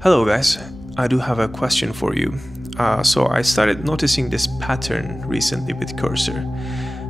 Hello guys, I do have a question for you. Uh, so I started noticing this pattern recently with Cursor.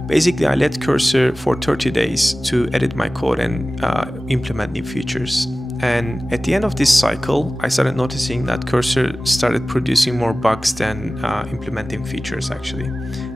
Basically, I let Cursor for 30 days to edit my code and uh, implement new features. And at the end of this cycle, I started noticing that Cursor started producing more bugs than uh, implementing features actually.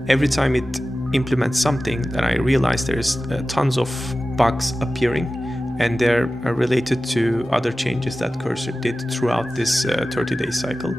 Every time it implements something, then I realize there's uh, tons of bugs appearing and they're uh, related to other changes that Cursor did throughout this 30-day uh, cycle.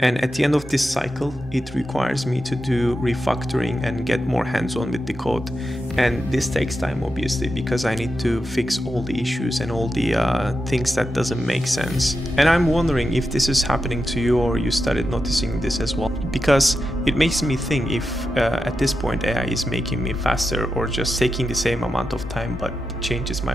And at the end of this cycle, it requires me to do refactoring and get more hands-on with the code. And this takes time, obviously, because I need to fix all the issues and all the uh, things that doesn't make sense. And I'm wondering if this is happening to you or you started noticing this as well. Because it makes me think if uh, at this point AI is making me faster or just taking the same amount of time but changes my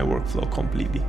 workflow completely.